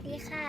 สดีค่ะ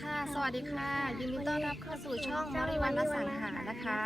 ค่ะ สวัสดีค่ะ ยินดีต้อนรับเข้าสู่ช่องมาริวันอสังหานะคะ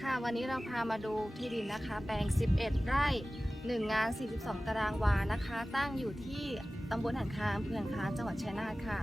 ค่ะ วันนี้เราพามาดูที่ดินนะคะ แปลง 11 ไร่ 1 งาน 42 ตารางวา นะคะ ตั้งอยู่ที่ตำบลหันคาอำเภอหันคาจังหวัดชัยนาทค่ะ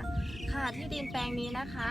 ค่ะ ที่ดินแปลงนี้นะคะ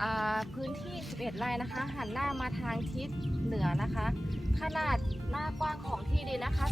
อ่าพื้นที่ 11 ไร่นะคะ หันหน้ามาทางทิศเหนือนะคะ ขนาดหน้ากว้างของที่ดินนะคะ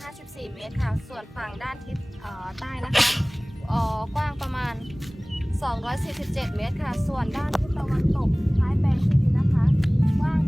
254 เมตรค่ะ ส่วนฝั่งด้านทิศเอ่อใต้นะคะเอ่อ กว้างประมาณ 247 เมตรค่ะ ส่วนด้านทิศตะวันตกท้ายแปลงที่ดินนะคะ กว้าง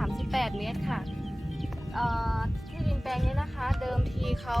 138 เมตรค่ะเอ่อที่ดินแปลงนี้นะคะ เดิมทีเขา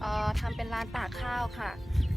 เอ่อทำเป็นลานตากข้าวค่ะ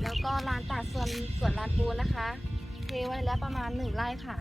แล้วก็ลานตากส่วนส่วนลานปูนนะคะ เทไว้แล้วประมาณ 1 ไร่ค่ะ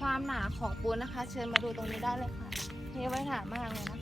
ความหนาของปูนนะคะ เชิญมาดูตรงนี้ได้เลยค่ะ เทไว้หนามากเลยนะคะ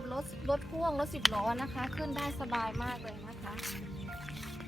บรถรถพ่วงรถสิบล้อนะคะ ขึ้นได้สบายมากเลยนะคะ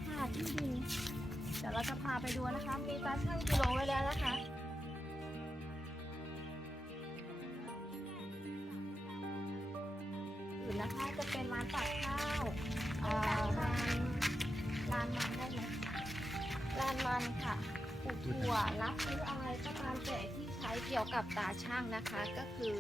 ค่ะที่ดินเดี๋ยวเราจะพาไปดูนะคะ มีตาช่างกิโลไว้แล้วนะคะอื่นนะคะจะเป็นร้านตักข้าวอ่าร้านร้านมันได้ไหมร้านมันค่ะปลูกถั่วรับซื้ออะไรก็ตามแต่ที่ ใช้เกี่ยวกับตาช่างนะคะ ก็คือ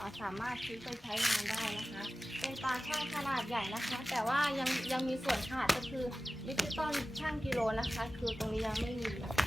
อสามารถซื้อไปใช้งานได้นะคะ เป็นตาช่างขนาดใหญ่นะคะ แต่ว่ายังยังมีส่วนขาดก็คือดิจิตอลช่างกิโลนะคะ คือตรงนี้ยังไม่มีนะคะ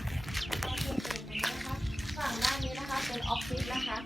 ก็เพิ่มเติมตรงนี้นะคะฝั่งด้านนี้นะคะเป็นออฟฟิศนะคะ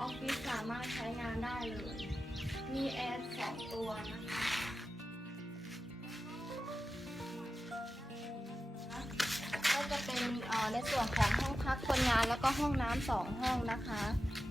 ออฟฟิศสามารถใช้งานได้เลย มีแอร์สองตัวนะคะ ในส่วนของห้องพักคนงานแล้วก็ห้องน้ำสองห้องนะคะ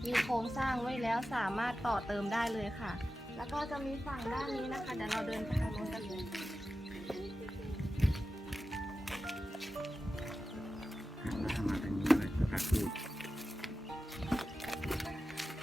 มีโครงสร้างไว้แล้วสามารถต่อเติมได้เลยค่ะ แล้วก็จะมีฝั่งด้านนี้นะคะเดี๋ยวเราเดินไปทางโน้นกันเลย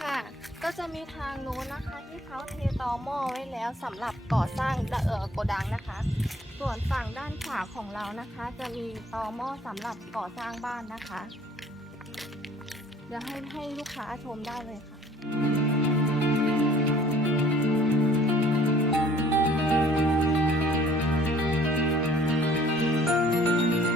ค่ะก็จะมีทางโน้นนะคะ ที่เขาเทตอหม้อไว้แล้วสำหรับก่อสร้างเออโกดังนะคะ ส่วนฝั่งด้านขวาของเรานะคะ จะมีตอหม้อสำหรับก่อสร้างบ้านนะคะ เดี๋ยวให้ให้ลูกค้าชมได้เลยค่ะ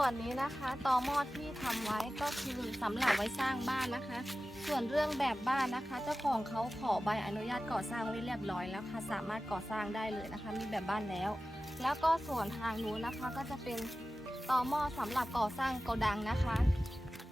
ส่วนนี้นะคะตอหม้อที่ทำไว้ก็คือสำหรับไว้สร้างบ้านนะคะ ส่วนเรื่องแบบบ้านนะคะ เจ้าของเขาขอใบอนุญาตก่อสร้างไว้เรียบร้อยแล้วค่ะ สามารถก่อสร้างได้เลยนะคะ มีแบบบ้านแล้ว แล้วก็ส่วนทางนู้นนะคะก็จะเป็นตอหม้อสำหรับก่อสร้างโกดังนะคะ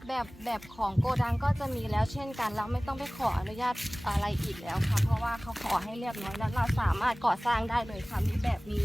แบบแบบของโกดังก็จะมีแล้วเช่นกันเราไม่ต้องไปขออนุญาตอะไรอีกแล้วค่ะเพราะว่าเขาขอให้เรียบร้อยแล้วเราสามารถก่อสร้างได้เลยค่ะมีแบบมี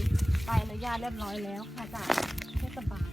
ใบอนุญาตเรียบร้อยแล้วค่ะจากเทศบาล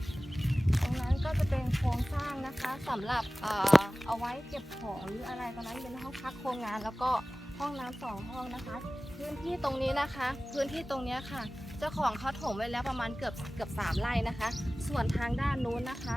จะเป็นโครงสร้างนะคะสำหรับเอ่อเอาไว้เก็บของหรืออะไรตรงนั้นเป็นห้องพักโครงงาน แล้วก็ห้องน้ำสองห้องนะคะ พื้นที่ตรงนี้นะคะ พื้นที่ตรงเนี้ยค่ะ เจ้าของเขาถมไว้แล้วประมาณเกือบเกือบสามไร่นะคะ ส่วนทางด้านนู้นนะคะ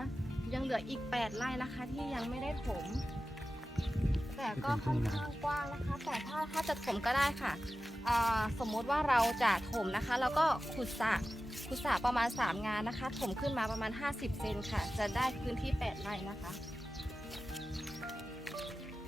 ยังเหลืออีก 8 ไร่นะคะที่ยังไม่ได้ถม แต่ก็ค่อนข้างกว้างนะคะ แต่ถ้าถ้าจะถมก็ได้ค่ะอ่าสมมุติว่าเราจะถมนะคะ แล้วก็ขุดสระขุดสระประมาณ 3 งานนะคะ ถมขึ้นมาประมาณ 50 เซนค่ะ จะได้พื้นที่ 8 ไร่นะคะ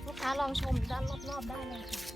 ลูกค้าลองชมด้านรอบๆได้เลยค่ะ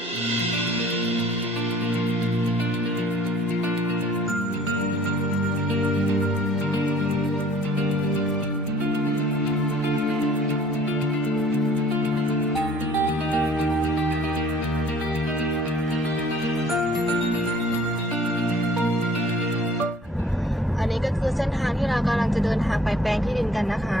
งที่เรากำลังจะเดินทางไปแปลงที่ดินกันนะคะ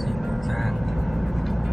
สิ่งปลูกสร้าง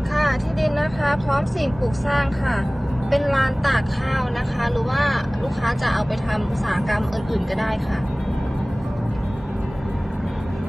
ค่ะที่ดินนะคะ พร้อมสิ่งปลูกสร้างค่ะ เป็นลานตากข้าวนะคะ หรือว่าลูกค้าจะเอาไปทำอุตสาหกรรมอื่นๆก็ได้ค่ะ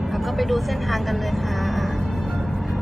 เราก็ไปดูเส้นทางกันเลยค่ะ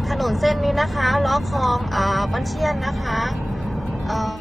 ถนนเส้นนี้นะคะล้อคลองอ่าบันเชียนนะคะเอ่อ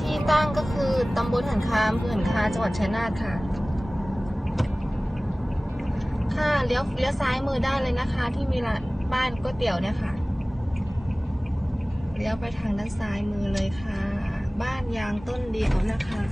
ที่ตั้งก็คือตำบลหันคามอำเภอหันคาจังหวัดชัยนาทค่ะ ค่ะ เลี้ยวเลี้ยวซ้ายมือได้เลยนะคะ ที่มีร้านบ้านก๋วยเตี๋ยวเนี่ยค่ะ เลี้ยวไปทางด้านซ้ายมือเลยค่ะ บ้านยางต้นเดียวนะคะ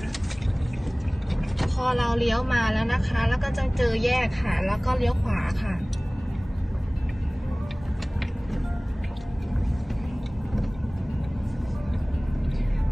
พอเราเลี้ยวมาแล้วนะคะ แล้วก็จะเจอแยกค่ะ แล้วก็เลี้ยวขวาค่ะ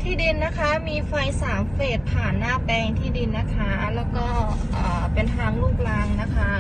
ที่ดินนะคะมีไฟสามเฟสผ่านหน้าแปลงที่ดินนะคะ แล้วก็เอ่อเป็นทางลูกรังนะคะ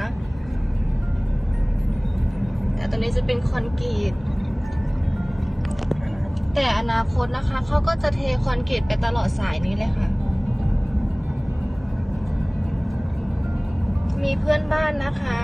แต่ตอนนี้จะเป็นคอนกรีต แต่อนาคตนะคะเขาก็จะเทคอนกรีตไปตลอดสายนี้เลยค่ะ มีเพื่อนบ้านนะคะ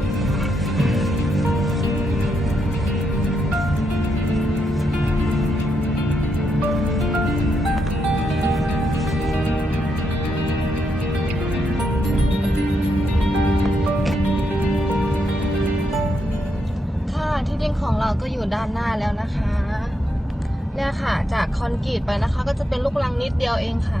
ค่ะ จากคอนกรีตไปนะคะ ก็จะเป็นลูกรังนิดเดียวเองค่ะ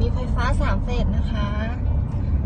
มีไฟฟ้าสามเฟสนะคะ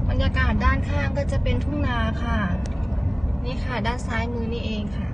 บรรยากาศด้านข้างก็จะเป็นทุ่งนาค่ะ นี่ค่ะ ด้านซ้ายมือนี่เองค่ะ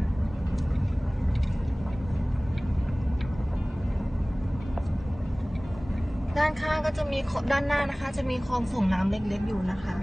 ด้านข้างก็จะมีด้านหน้านะคะ จะมีคลองส่งน้ำเล็กๆอยู่นะคะ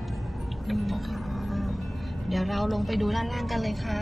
นี่นะคะ เดี๋ยวเราลงไปดูด้านล่างกันเลยค่ะ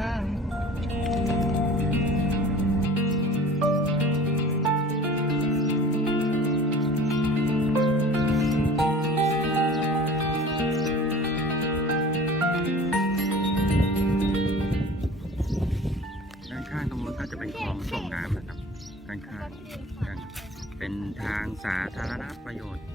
เป็นทางสาธารณประโยชน์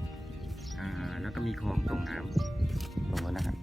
อ่า แล้วก็มีคลองส่งน้ำตรงนู้นนะครับ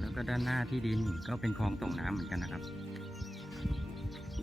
แล้วก็ด้านหน้าที่ดินก็เป็นคลองส่งน้ำเหมือนกันนะครับ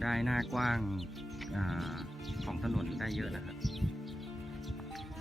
ได้หน้ากว้างอาของถนนได้เยอะนะครับ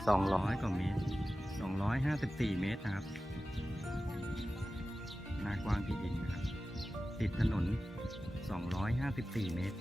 200กว่าเมตร254เมตรนะครับ หน้ากว้างที่ดินนะครับ ติดถนน 254 เมตร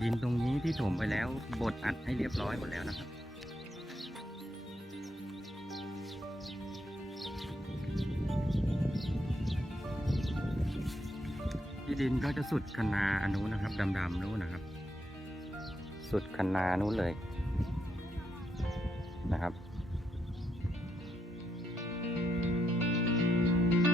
ดินตรงนี้ที่ถมไปแล้วบดอัดให้เรียบร้อยหมดแล้วนะครับที่ดินก็จะสุดคนาอันนู้นนะครับดำๆนู้นนะครับ สุดคนานู้นเลยนะครับ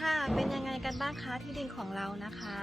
ค่ะ เป็นยังไงกันบ้างคะที่ดินของเรานะคะ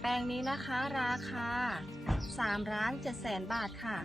แปลงนี้นะคะราคา3ล้าน7แสนบาทค่ะ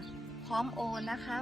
พร้อมโอนนะคะ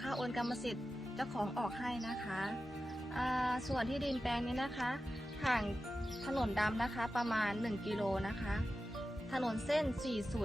ค่าโอนกรรมสิทธิ์เจ้าของออกให้นะคะส่วนที่ดินแปลงนี้นะคะห่างถนนดำนะคะประมาณ 1 กิโลนะคะ ถนนเส้น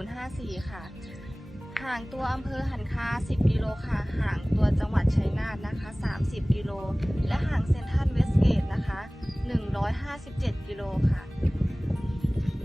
4054 ค่ะ ห่างตัวอำเภอหันคา 10 กิโลค่ะ ห่างตัวจังหวัดชัยนาทนะคะ 30 กิโล และห่างเซ็นทรัลเวสเกตนะคะ 157 กิโลค่ะ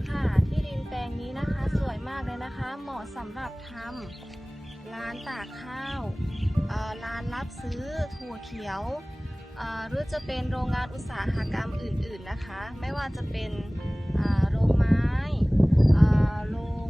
ค่ะ ที่ดินแปลงนี้นะคะ สวยมากเลยนะคะ เหมาะสำหรับทำร้านตากข้าวร้านรับซื้อถั่วเขียวหรือจะเป็นโรงงานอุตสาหกรรมอื่นๆนะคะ ไม่ว่าจะเป็นโรงไม้โรง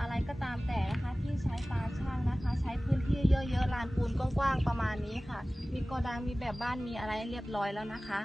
อะไรก็ตามแต่นะคะ ที่ใช้ตาช่างนะคะ ใช้พื้นที่เยอะเยอะๆลานปูนกว้างๆประมาณนี้ค่ะ มีโกดังมีแบบบ้านมีอะไรเรียบร้อยแล้วนะคะ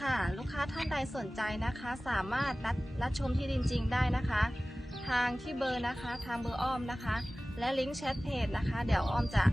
ค่ะ ลูกค้าท่านใดสนใจนะคะ สามารถนัดรับชมที่ดินจริงได้นะคะ ทางที่เบอร์นะคะ ทางเบอร์อ้อมนะคะ และลิงก์แชทเพจนะคะ เดี๋ยวอ้อมจะ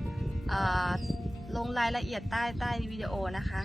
ลงรายละเอียดใต้ใต้วิดีโอนะคะ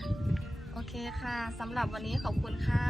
โอเคค่ะสำหรับวันนี้ขอบคุณค่ะ